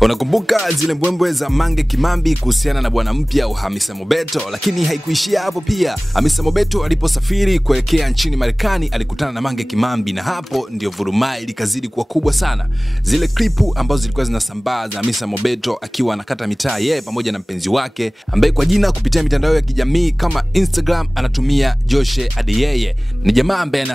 Unakumbuka zile mbwembwe za Mange Kimambi kuhusiana na bwana mpya wa Hamisa Mobeto, lakini haikuishia hapo. Pia Hamisa Mobeto aliposafiri kuelekea nchini Marekani alikutana na Mange Kimambi, na hapo ndio vurumai likazidi kuwa kubwa sana. Zile klipu ambazo zilikuwa zinasambaa za Hamisa Mobeto akiwa anakata mitaa yeye pamoja na mpenzi wake ambaye kwa jina kupitia mitandao ya kijamii kama Instagram anatumia Joshe Adeyeye. Ni jamaa ambaye ana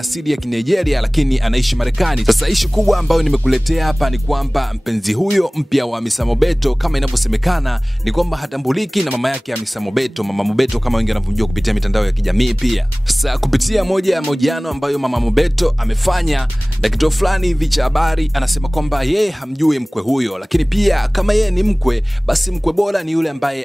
asili ya Kinigeria lakini anaishi Marekani. Sasa ishi kubwa ambayo nimekuletea hapa ni kwamba mpenzi huyo mpya wa Hamisa Mobeto kama inavyosemekana ni kwamba hatambuliki na mama yake Hamisa Mobeto, mama Mobeto kama wengi wanavyojua kupitia mitandao ya kijamii pia. Sasa kupitia moja ya mahojiano ambayo mama Mobeto amefanya na kituo fulani hivi cha habari, anasema kwamba yeye hamjui mkwe huyo, lakini pia kama yeye ni mkwe, basi mkwe bora ni yule ambaye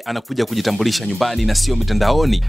anakuja kujitambulisha nyumbani na sio mitandaoni.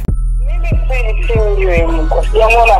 Sijamwona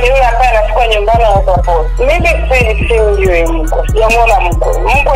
ni yule ambaye anafika nyumbani anasapoti. Mimi si simjui sijamwona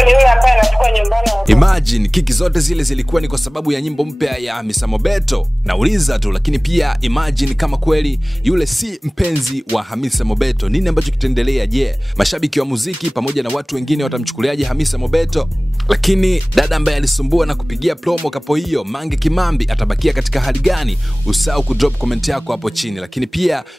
ni yule ambaye anafika nyumbani Imagine kiki zote zile zilikuwa ni kwa sababu ya nyimbo mpya ya Hamisa Mobeto. Nauliza tu, lakini pia imagine kama kweli yule si mpenzi wa Hamisa Mobeto, nini ambacho kitaendelea? Je, yeah. mashabiki wa muziki pamoja na watu wengine watamchukuliaje Hamisa Mobeto? Lakini dada ambaye alisumbua na kupigia promo kapo hiyo Mange Kimambi atabakia katika hali gani? Usahau kudrop comment yako hapo chini, lakini pia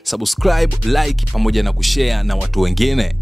subscribe, like pamoja na kushare na watu wengine.